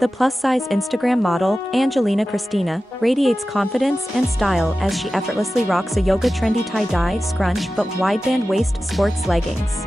The plus-size Instagram model, Angelina Christina, radiates confidence and style as she effortlessly rocks a yoga trendy tie-dye scrunch butt wideband waist sports leggings.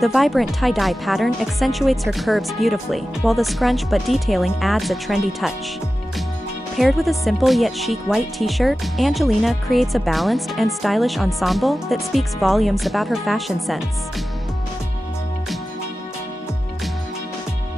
The vibrant tie-dye pattern accentuates her curves beautifully, while the scrunch butt detailing adds a trendy touch. Paired with a simple yet chic white t-shirt, Angelina creates a balanced and stylish ensemble that speaks volumes about her fashion sense.